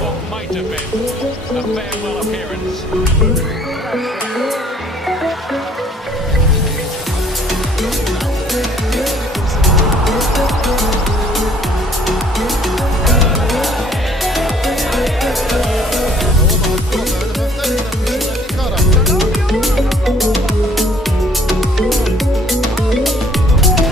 what might have been a farewell appearance.